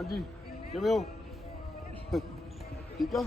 ਹਾਂਜੀ, ਕਿਵੇਂ ਹੋ? ਠੀਕ ਆ?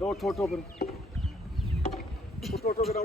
ਦੋ ਉੱਠੋ ਉੱਠੋ ਫਿਰ। ਉੱਠੋ ਉੱਠੋ ਫਿਰ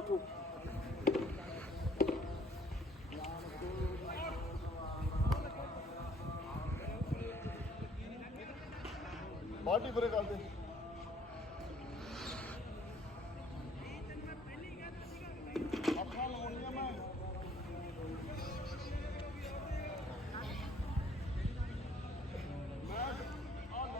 ਬਾਡੀ ਪਰੇ ਕਰ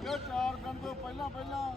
ਇਹ ਚਾਰ ਗਣ ਤੋਂ ਪਹਿਲਾਂ ਪਹਿਲਾਂ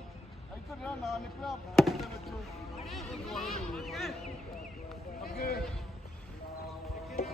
ਇੱਧਰ ਜਿਹੜਾ ਨਾਂ ਨਿਕਲਿਆ ਫੋਨ ਦੇ ਵਿੱਚੋਂ। ਉਹ ਅੱਗੇ।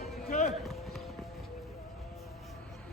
ਪਿੱਛੇ।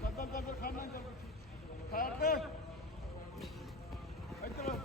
ਚੱਲ ਖਾਣਾ ਚੱਲ ਸਾਈਡ ਤੇ। ਇੱਧਰ।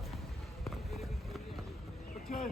ਪਿੱਛੇ।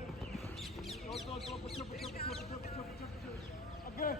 ਚੋ ਚੋ ਚੋ ਪਿੱਛੇ ਪਿੱਛੇ ਪਿੱਛੇ ਪਿੱਛੇ ਪਿੱਛੇ ਪਿੱਛੇ। ਅੱਗੇ।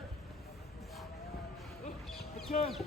ਪਿੱਛੇ।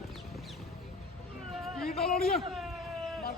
ਕੀ ਗੱਲ ਹੋਣੀ ਆ?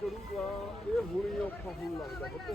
ਕਰੂਗਾ, ਇਹ ਹੁਣੀ ਔਖਾ ਹੋਣ ਲੱਗਦਾ ਬੱਤੇ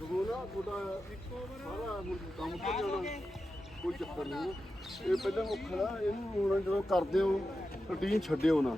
ਜਦੋਂ ਨਾ ਤੁਹਾਡਾ ਸਾਰਾ ਹੁਣ ਕੰਮ ਕਰ ਜਾਣਾ, ਕੋਈ ਚੱਕਰ ਨਹੀਂ। ਇਹ ਪਹਿਲਾਂ ਔਖਾ ਇਹਨੂੰ ਹੁਣ ਜਦੋਂ ਕਰਦੇ ਹੋ ਰੂਟੀਨ ਛੱਡਿਓ ਨਾ,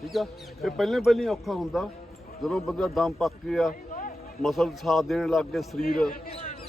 ਠੀਕ ਆ? ਇਹ ਪਹਿਲਾਂ ਪਹਿਲਾਂ ਔਖਾ ਹੁੰਦਾ। ਜਦੋਂ ਬੰਦਾ ਦਮ ਪੱਕ ਗਿਆ, ਮਸਲ ਸਾਥ ਦੇਣ ਲੱਗ ਗਏ ਸਰੀਰ,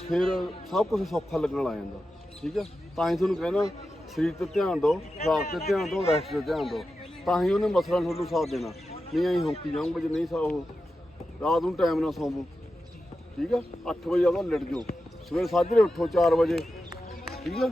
ਫਿਰ ਸਭ ਕੁਝ ਸੌਖਾ ਲੱਗਣ ਲੱਗ ਜਾਂਦਾ, ਠੀਕ ਆ? ਤਾਂ ਹੀ ਤੁਹਾਨੂੰ ਕਹਿਣਾ, ਸਰੀਰ ਤੇ ਧਿਆਨ ਦਿਓ ਖੁਰਾਕ ਤੇ ਧਿਆਨ ਦਿਓ ਰੈਸਟ ਤੇ ਧਿਆਨ ਦਿਓ। ਤਾਂ ਹੀ ਉਹਨੇ ਮਸਲਾਂ ਤੁਹਾਨੂੰ ਸਾਥ ਦੇਣਾ। ਨਹੀਂ, ਅਸੀਂ ਹੌਂਕੀ ਜਾਊਂਗਾ ਜੇ ਨਹੀਂ ਸਾ ਉਹ ਰਾਤ ਨੂੰ ਟਾਈਮ ਨਾਲ ਸੌਵੋ। ਠੀਕ ਆ? 8 ਵਜੇ ਆਪਦਾ ਲੜ ਜਾਓ। ਸਵੇਰ ਸਾਜਰੇ ਉੱਠੋ 4 ਵਜੇ। ਠੀਕ ਆ?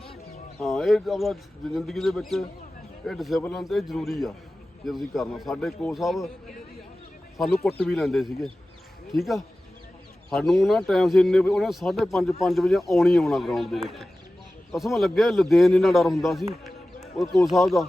ਹਾਂ, ਇਹ ਆਪਦਾ ਜ਼ਿੰਦਗੀ ਦੇ ਵਿੱਚ ਇਹ ਡਿਸਪਲਿਨ ਤੇ ਜ਼ਰੂਰੀ ਆ, ਜੇ ਤੁਸੀਂ ਕਰਨਾ। ਸਾਡੇ ਕੋਚ ਸਾਹਿਬ ਸਾਨੂੰ ਕੁੱਟ ਵੀ ਲੈਂਦੇ ਸੀਗੇ। ਠੀਕ ਆ? ਸਾਨੂੰ ਨਾ ਟਾਈਮ ਸੀ ਇੰਨੇ ਵਜੇ- ਉਹਨੇ 5:30 5 ਵਜੇ ਆਉਣੀ ਆਉਣਾ ਗਰਾਊਂਡ ਦੇ ਵਿੱਚ। ਕਸਮ ਲੱਗਿਆ ਲਦੇਨ ਇੰਨਾ ਡਰ ਹੁੰਦਾ ਸੀ, ਉਹ ਕੋਚ ਸਾਹਿਬ ਦਾ।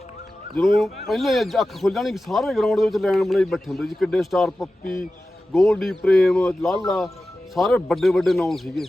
ਜਦੋਂ ਪਹਿਲੇ ਅੱਖ ਖੁੱਲ ਜਾਣੀ ਸਾਰੇ ਗਰਾਊਂਡ ਦੇ ਵਿੱਚ ਲਾਈਨ ਬਣਾਈ ਬੈਠੇ ਹੁੰਦੇ ਸੀ, ਕਿੱਡੇ ਸਟਾਰ ਪੱਪੀ ਗੋਲਡੀ ਪ੍ਰੇਮ, ਲਾਲਾ, ਸਾਰੇ ਵੱਡੇ ਵੱਡੇ ਨਾਮ ਸੀਗੇ।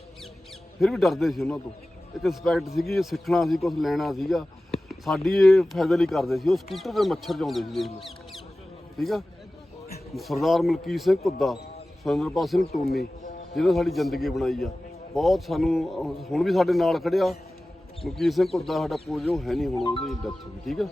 ਫਿਰ ਵੀ ਡਰਦੇ ਸੀ ਉਹਨਾਂ ਤੋਂ। ਇੱਕ ਰਿਸਪੈਕਟ ਸੀਗੀ, ਇਹ ਸਿੱਖਣਾ ਸੀ ਕੁਝ ਲੈਣਾ ਸੀਗਾ। ਸਾਡੀ ਇਹ ਫਾਇਦੇ ਲਈ ਕਰਦੇ ਸੀ। ਉਹ ਸਕੂਟਰ ਤੇ ਮੱਛਰ ਜਾਉਂਦੇ ਸੀ, ਦੇਖ ਲਓ। ਠੀਕ ਆ? ਸਰਦਾਰ ਮਲਕੀਤ ਸਿੰਘ ਘੁੱਦਾ ਸੁਰਿੰਦਰਪਾਲ ਸਿੰਘ ਟੋਨੀ, ਜਿਹਨੇ ਸਾਡੀ ਜ਼ਿੰਦਗੀ ਬਣਾਈ ਆ। ਬਹੁਤ ਸਾਨੂੰ, ਹੁਣ ਵੀ ਸਾਡੇ ਨਾਲ ਖੜਿਆ ਮਲਕੀਤ ਸਿੰਘ ਘੁੱਦਾ ਸਾਡਾ ਕੋਚ ਉਹ ਹੈ ਨਹੀਂ ਹੁਣ, ਉਹਦੀ ਡੈਥ ਹੋ ਗਈ, ਠੀਕ ਆ?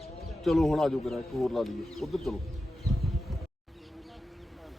ਚਲੋ ਹੁਣ ਆਜੋ ਕਰਾਂ, ਇੱਕ ਹੋਰ ਲਾ ਦਈਏ। ਉਧਰ ਚਲੋ।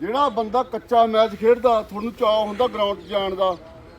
ਜਿਹੜਾ ਬੰਦਾ ਕੱਚਾ ਮੈਚ ਖੇਡਦਾ, ਤੁਹਾਨੂੰ ਚਾਅ ਹੁੰਦਾ ਗਰਾਊਂਡ 'ਚ ਜਾਣ ਦਾ,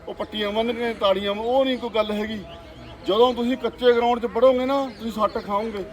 ਉਹ ਪੱਟੀਆਂ ਬੰਨ੍ਹਣੀਆਂ, ਤਾੜੀਆਂ ਉਹ ਨਹੀਂ ਕੋਈ ਗੱਲ ਹੈਗੀ। ਜਦੋਂ ਤੁਸੀਂ ਕੱਚੇ ਗਰਾਊਂਡ 'ਚ ਪੜੋਗੇ ਨਾ, ਤੁਸੀਂ ਸੱਟ ਖਾਓਗੇ।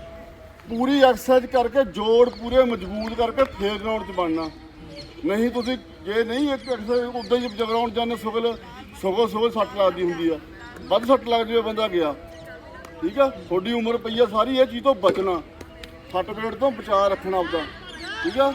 ਪੂਰੀ ਐਕਸਰਸਾਈਜ਼ ਕਰਕੇ ਜੋੜ ਪੂਰੇ ਮਜ਼ਬੂਤ ਕਰਕੇ ਫੇਰ ਗਰਾਊਂਡ 'ਚ ਬਣਨਾ। ਨਹੀਂ ਤੁਸੀਂ ਜੇ ਨਹੀਂ ਇੱਕ ਐਕਸਰਸਾਈਜ਼ ਉਦਾਂ ਹੀ ਗਰਾਊਂਡ ਜਾਂਦੇ ਸੁਗਲ ਸੁਗਲ ਸੁਗਲ ਸੱਟ ਲੱਗਦੀ ਹੁੰਦੀ ਆ। ਵੱਧ ਸੱਟ ਲੱਗ ਜਾਵੇ ਬੰਦਾ ਗਿਆ। ਠੀਕ ਆ? ਤੁਹਾਡੀ ਉਮਰ ਪਈ ਆ ਸਾਰੀ ਇਹ ਚੀਜ਼ ਤੋਂ ਬਚਣਾ। ਸੱਟ ਪੇਟ ਤੋਂ ਬਚਾ ਰੱਖਣਾ ਆਪਦਾ। ਠੀਕ ਆ?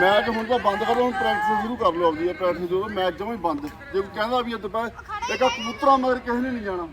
ਮੈਚ ਹੁਣ ਤਾਂ ਬੰਦ ਕਰ ਹੁਣ ਪ੍ਰੈਕਟਿਸ ਸ਼ੁਰੂ ਕਰ ਲਓ ਆਪਦੀ ਇਹ ਪ੍ਰੈਕਟਿਸ ਜਦੋਂ ਮੈਚ ਜਮਾਂ ਹੀ ਬੰਦ। ਜੇ ਕੋਈ ਕਹਿੰਦਾ ਵੀ ਇਹ ਦੁਪਹਿਰ ਇੱਕ ਕਬੂਤਰਾਂ ਮਗਰ ਕਿਸੇ ਨੇ ਨਹੀਂ ਜਾਣਾ।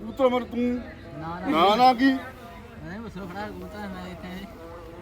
ਕਬੂਤਰਾਂ ਮਗਰ ਤੂੰ? ਨਾ ਨਾ। ਕੀ? ਨਹੀਂ ਬਸ ਖੜਾ ਗੁੰਤਾ ਮੈਂ ਇੱਥੇ।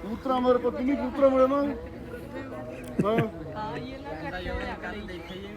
ਕਬੂਤਰਾਂ ਮਗਰ ਕੋ ਵੀ ਕਬੂਤਰਾਂ ਮਗਰ ਨਾ? ਹਾਂ ਕਹਿੰਦਾ ਯਾਰ ਕੱਲ ਦੇਖੇ ਜੀ